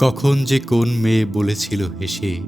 কখন যে কোন মেয়ে বলেছিল হেসে,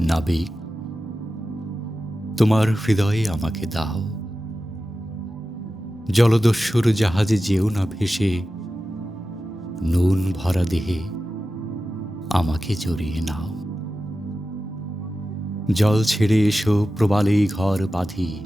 নাবিক, তোমার হৃদয়ে আমাকে দাও। জলদস্যুর জাহাজে যেও না ভেসে, নুন ভরা দেহে আমাকে জড়িয়ে নাও। জল ছেড়ে এসো প্রবালেই ঘর বাঁধি।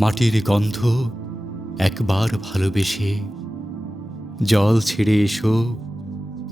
মাটির গন্ধ একবার ভালোবেসে জল ছেড়ে এসো,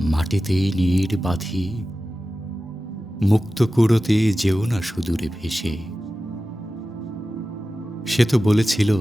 মাটিতে নীড় বাঁধি, মুক্ত কুড়োতে যেও না সুদূরে ভেসে। সে তো বলেছিল,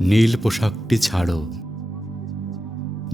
নীল পোশাকটি ছাড়ো,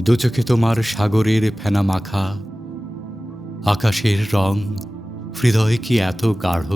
দু চোখে তোমার সাগরের ফেনা মাখা, আকাশের রং হৃদয় কি এত গাঢ়?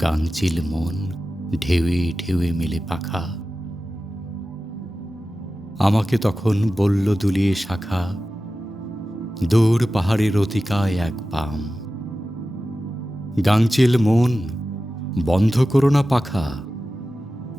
গাংচিল মন ঢেউয়ে ঢেউয়ে মেলে পাখা। আমাকে তখন বলল দুলিয়ে শাখা, দূর পাহাড়ের অতিকায় এক পাম। গাংচিল মন, বন্ধ করো না পাখা,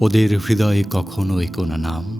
ওদের হৃদয়ে কখনো একোনা নাম।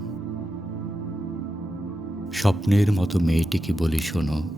স্বপ্নের মতো মেয়েটিকে বলি শোনো।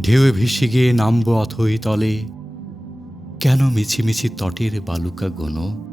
ঢেউয়ে ভেসে গিয়ে নামবো অথই তলে, কেন মিছিমিছি তটের বালুকা গোনো?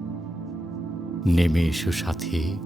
নেমে এসো সাথে।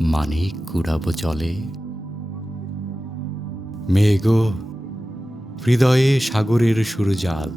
মানিক কুড়াবো চলে মেঘ, হৃদয়ে সাগরের সুরজাল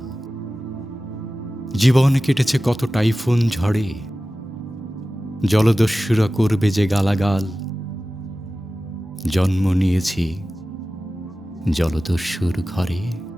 জীবন কেটেছে কত টাইফুন ঝড়ে। জলদস্যুরা করবে যে গালাগাল। জন্ম নিয়েছি জলদস্যুর ঘরে।